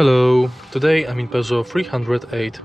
Hello, today I'm in Peugeot 308.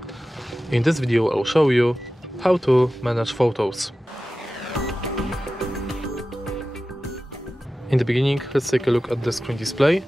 In this video I'll show you how to manage photos. In the beginning, let's take a look at the screen display.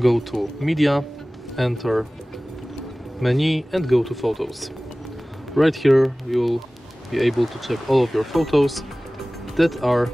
Go to Media, enter Menu and go to Photos. Right here you'll be able to check all of your photos that are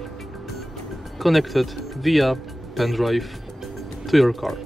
connected via pen drive to your car.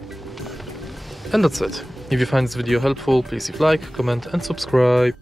And that's it. If you find this video helpful, please leave like, comment and subscribe.